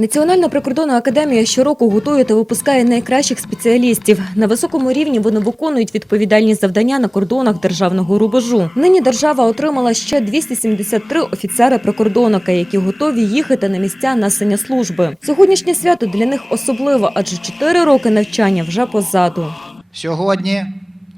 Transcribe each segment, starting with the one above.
Національна прикордонна академія щороку готує та випускає найкращих спеціалістів. На високому рівні вони виконують відповідальні завдання на кордонах державного рубежу. Нині держава отримала ще 273 офіцери-прикордонника, які готові їхати на місця несення служби. Сьогоднішнє свято для них особливе, адже 4 роки навчання вже позаду. Сьогодні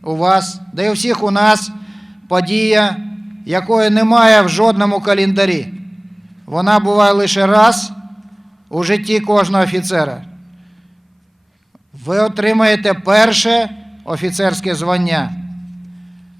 у вас, да й у всіх у нас, подія, якої немає в жодному календарі. Вона буває лише раз у житті кожного офіцера. Ви отримаєте перше офіцерське звання.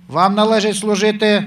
Вам належить служити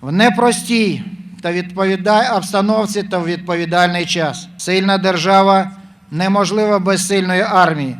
в непростій та відповідай обстановці та в відповідальний час. Сильна держава неможлива без сильної армії.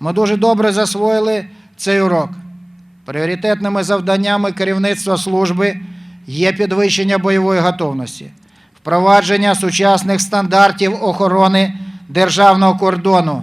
Ми дуже добре засвоїли цей урок. Пріоритетними завданнями керівництва служби є підвищення бойової готовності, впровадження сучасних стандартів охорони державного кордону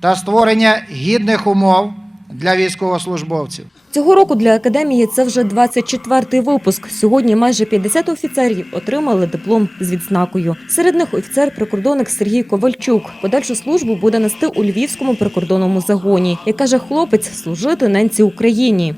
та створення гідних умов для військовослужбовців. Цього року для академії це вже 24-й випуск. Сьогодні майже 50 офіцерів отримали диплом з відзнакою. Серед них офіцер-прикордонник Сергій Ковальчук. Подальшу службу буде нести у львівському прикордонному загоні. Як каже хлопець, служити ненці Україні.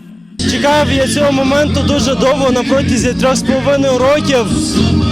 Чекав я цього моменту дуже довго на протязі трьох з половиною років.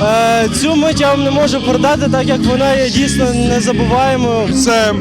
Е, Цю мить я вам не можу передати, так як вона є дійсно незабуваємою. Це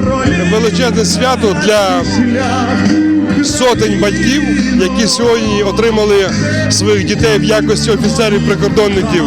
величезне свято для сотень батьків, які сьогодні отримали своїх дітей в якості офіцерів-прикордонників.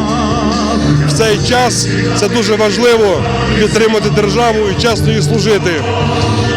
В цей час це дуже важливо підтримати державу і чесно їй служити.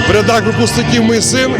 В рядах випускників мій син,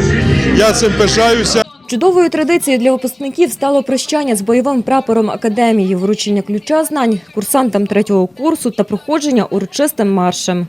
я цим пишаюся. Чудовою традицією для випускників стало прощання з бойовим прапором академії, вручення ключа знань курсантам третього курсу та проходження урочистим маршем.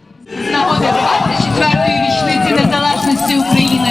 з нагоди 24-ї річниці незалежності України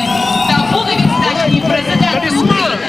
та були відзначені президентом України.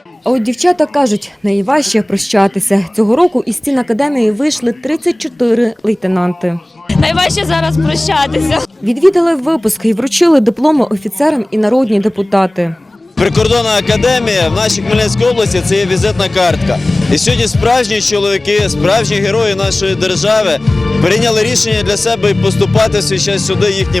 А от дівчата кажуть, найважче прощатися. Цього року із стін академії вийшли 34 лейтенанти. Найважче зараз прощатися. Відвідали випуск і вручили дипломи офіцерам і народні депутати. Прикордонна академія в нашій Хмельницькій області це є візитна картка. І сьогодні справжні чоловіки, справжні герої нашої держави прийняли рішення для себе і поступати свій час сюди, їхні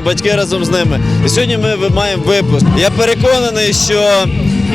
батьки разом з ними. І сьогодні ми маємо випуск. Я переконаний, що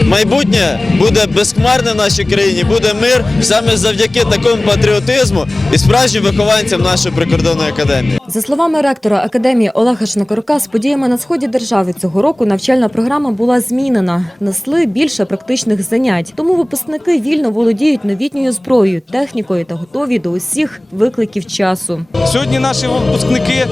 майбутнє буде безхмарне в нашій країні, буде мир саме завдяки такому патріотизму і справжнім вихованцям нашої прикордонної академії. За словами ректора академії Олега Шнакорука, з подіями на сході держави цього року навчальна програма була змінена. Несли більше практичних занять. Тому випускники вільно володіють новітньою зброєю, технікою та готові до усіх викликів часу. Сьогодні наші випускники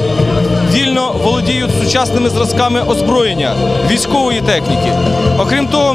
вільно володіють сучасними зразками озброєння, військової техніки. Окрім того,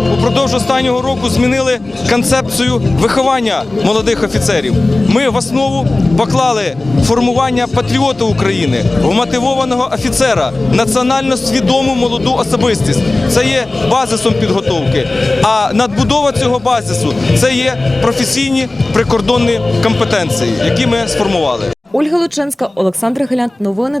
упродовж останнього року змінили концепцію виховання молодих офіцерів. Ми в основу поклали формування патріота України, вмотивованого офіцера, національно свідому молоду особистість. Це є базисом підготовки. А надбудова цього базису це є професійні прикордонні компетенції, які ми сформували. Ольга Лученська, Олександр Гелянт. Новини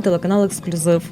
телеканал Ексклюзив.